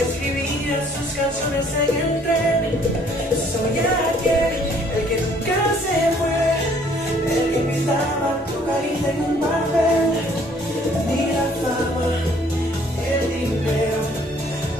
que escribía sus canciones en el tren. Soy aquel, el que nunca se fue, el que pintaba tu carita en un papel. Ni la fama, el dinero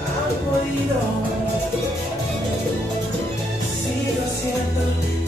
han podido. Sigo siendo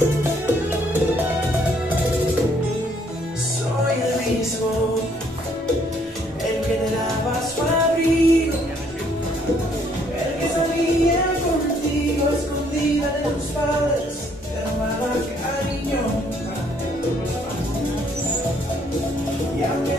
Soy el mismo, el que te daba su abrigo, el que salía contigo escondida de tus padres, te robaba cariño. Y aunque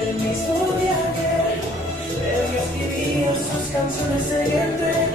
el mismo de el que escribía sus canciones el tren.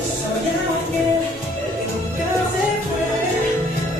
Soy aquel, el que nunca se fue,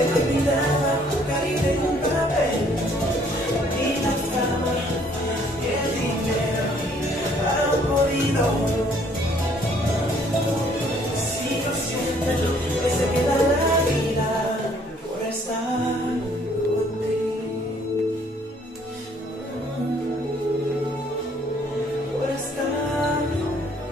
el que tu carita en un papel. Ni la fama, el dinero han podido